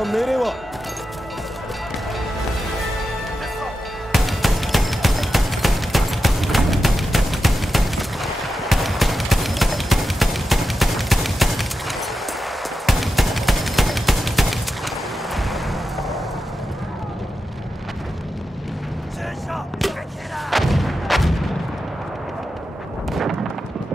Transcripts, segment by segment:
か命令は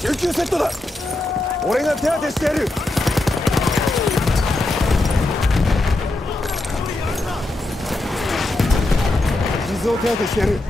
救急セットだ。俺が手当てしてやる。傷を手当てしてやる。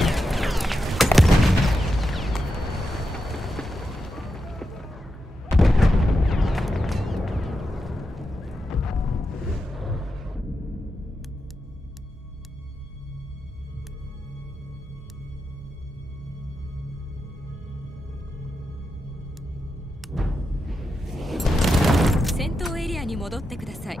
に戻ってください。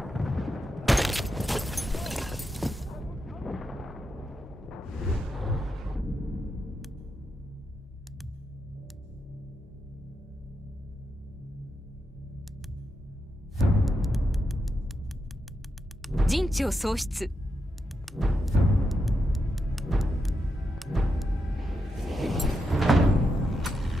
陣地を喪失。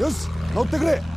よし乗ってくれ。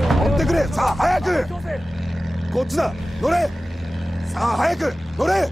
乗ってくれ。さあ早く。こっちだ。乗れ。さあ早く。乗れ。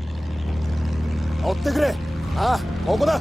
乗ってくれ。ああここだ。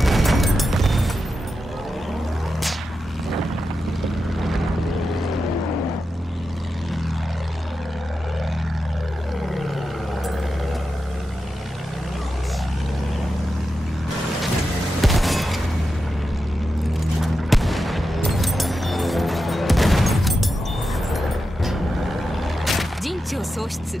つ。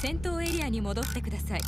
戦闘エリアに戻ってください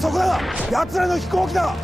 そこだ奴らの飛行機だ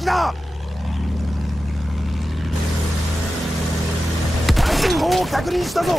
機だ安全砲を確認したぞ！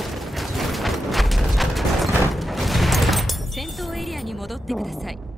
戦闘エリアに戻ってください。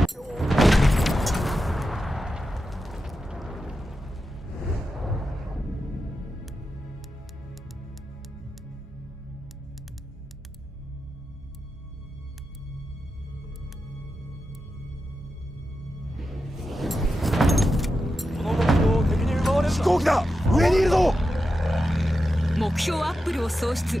喪失。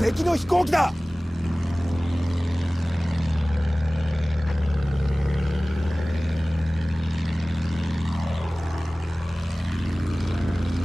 敵の飛行機だ！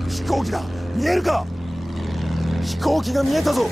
飛行機だ！見えるか？飛行機が見えたぞ！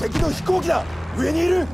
敵の飛行機だ！上にいる！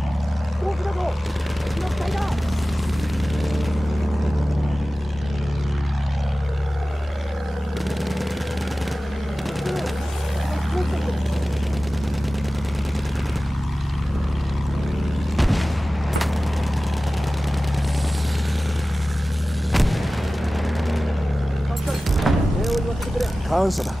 感謝だ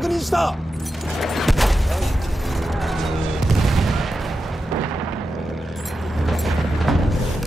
確認した。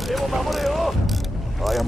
でも守れよ。謝る。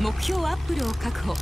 目標アップルを確保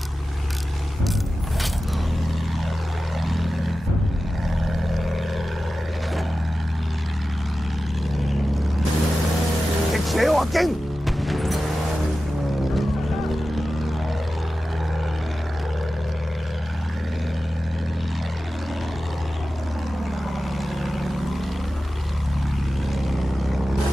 敵兵を発見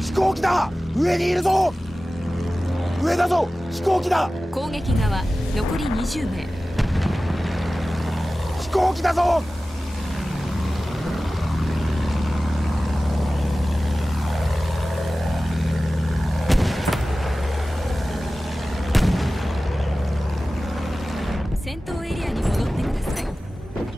飛行機だ上にいるぞ上だぞ飛行機だ攻撃側残り20名。飛行機だぞ。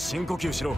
深呼吸しろ。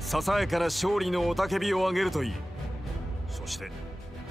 ささやかな勝利の雄たけびを上げるといい。そして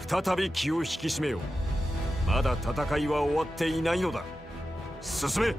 再び気を引き締めよう。まだ戦いは終わっていないのだ。進め。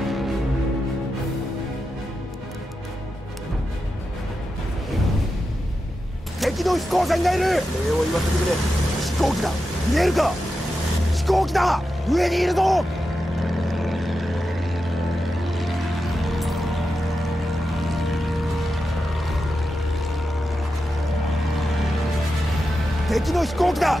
敵の飛行機だ。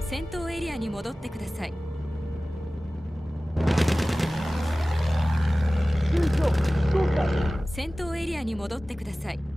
戦闘エリアに戻ってください。戦闘エリアに戻ってください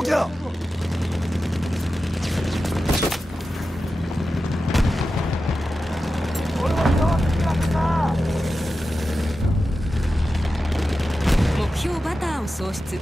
敵の飛行機だ目標バターを喪失。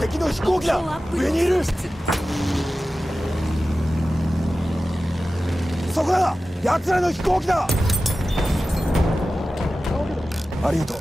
敵の飛行目機だ上にいるを喪失そこだ奴らの飛行機だ。ありがとう。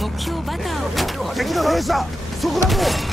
目標バターを。敵の兵士だそこだぞ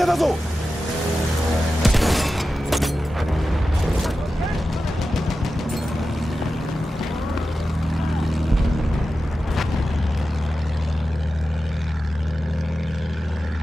敵の戦車だぞ。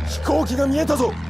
飛行機が見えたぞ。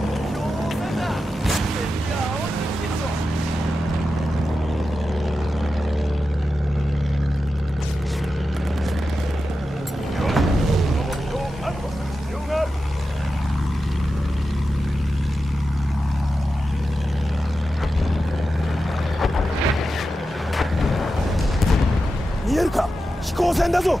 飛行船だぞ。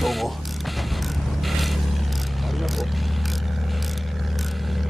どうも。ありがとう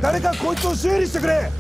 誰かこいつを修理してくれ。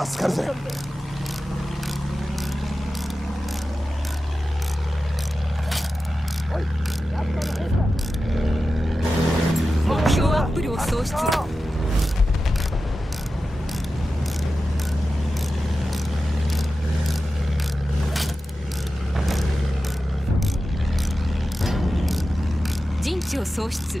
喪失。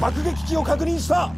爆撃機を確認した。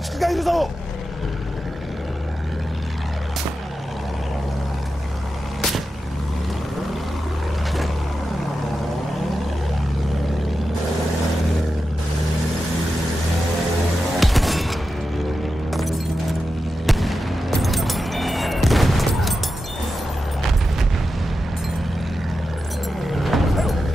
敵がいるぞ。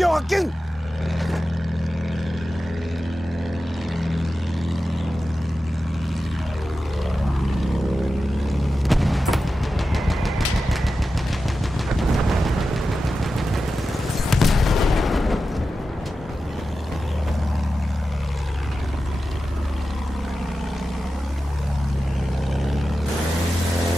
Joaquin!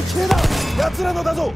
敵兵だ奴らのだぞ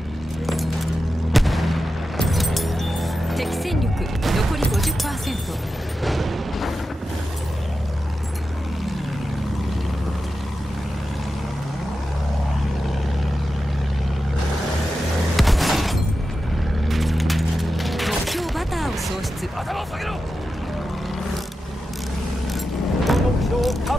敵戦力残り50%。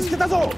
見つけたぞ。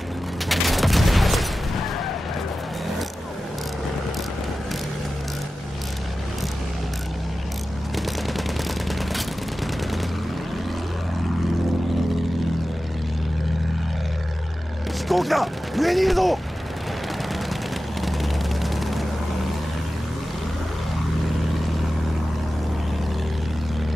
飛行機だ。上にいるぞ。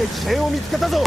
敵兵を見つけたぞ。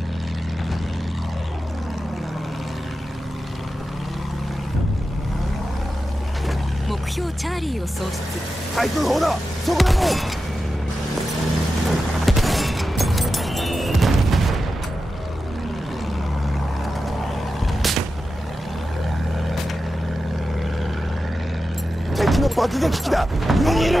撃機だ。上にいる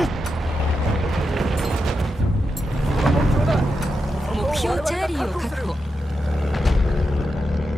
目標チャーリーを確保。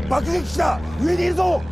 爆撃機だ。上にいるぞ。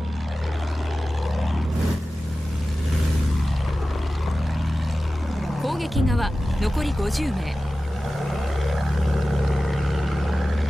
攻撃側残り50名。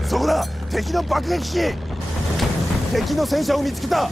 そこだ。敵の爆撃機。敵の戦車を見つけた。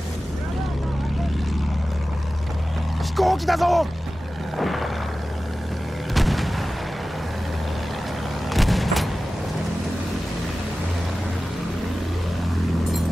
飛行機だぞ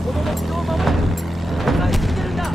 この目標を守れ世界に出るんだ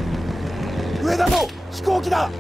上だぞ飛行機だ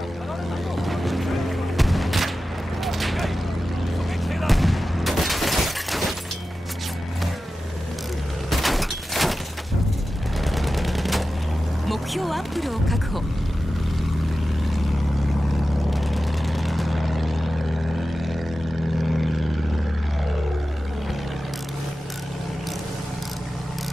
目標アップルを確保空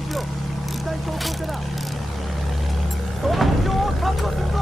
気を機体走行車だその目標を確保するぞ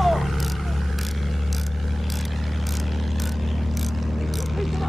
敵様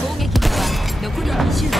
攻撃側残り20名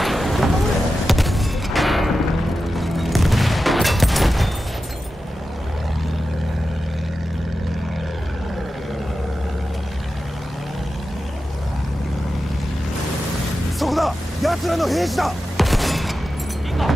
そこだ奴らの兵士だ。いいか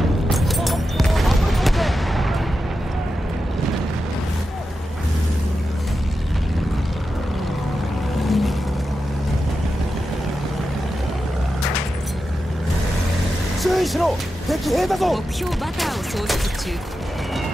その目標を守り通せ注意しろ。敵兵だぞ。目標バターを喪失中。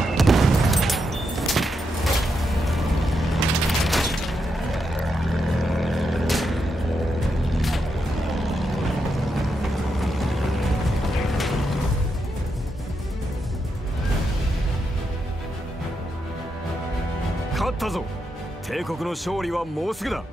国の勝利はもうすぐだ。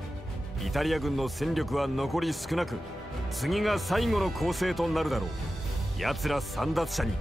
イタリア軍の戦力は残り少なく次が最後の攻勢となるだろう。奴ら三奪者に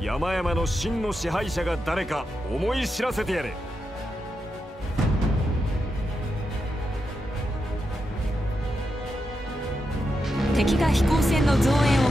山々の真の支配者が誰か思い知らせてやれ。敵が飛行船の増援を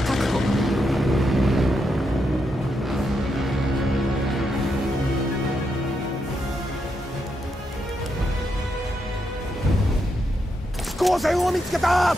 確保飛行船を見つけた。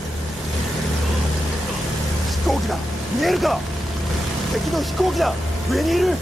飛行機だ。見えるか。敵の飛行機だ。上にいる。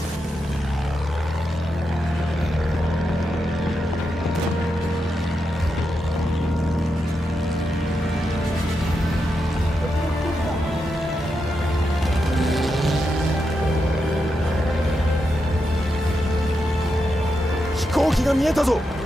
飛行機が見えたぞ。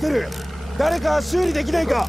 てる。誰か修理できないか。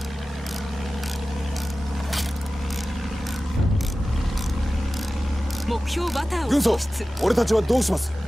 目標バターを軍曹俺たちはどうします？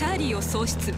チャーリーを喪失。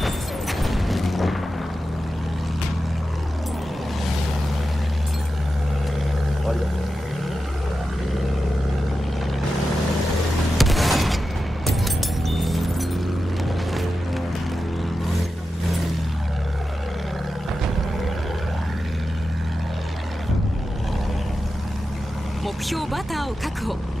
標バターを確保。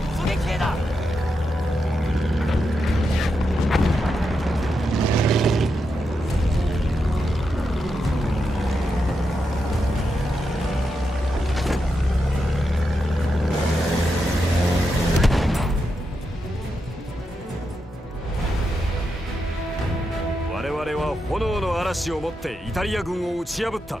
嵐をもってイタリア軍を打ち破った。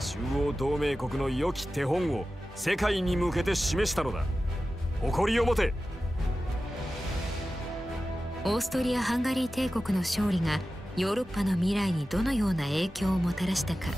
中央同盟国の良き手本を世界に向けて示したのだ。誇りを持て。オーストリア・ハンガリー帝国の勝利がヨーロッパの未来にどのような影響をもたらしたか。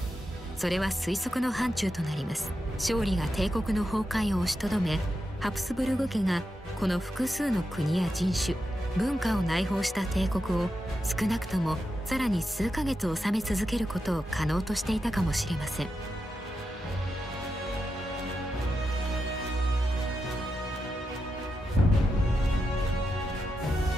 それは推測の範疇となります。勝利が帝国の崩壊を押しとどめハプスブルグ家がこの複数の国や人種文化を内包した帝国を少なくともさらに数ヶ月収め続けることを可能としていたかもしれません。